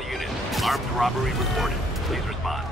All units, armed robbery reported. Please respond.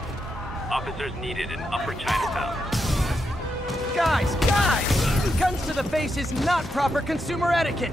Officers needed in Upper Chinatown. Guys, guys! Guns to the face is not proper consumer etiquette!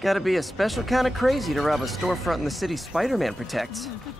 Gotta be a special kind of crazy to rob a storefront in the city Spider-Man protects. Mm-hmm.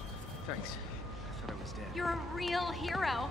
Thanks. I thought I was dead. You're a real hero.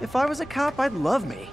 If I was a cop, I'd love me.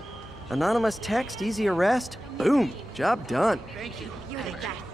Anonymous text, easy arrest, boom, job done. Thank you. You're the best.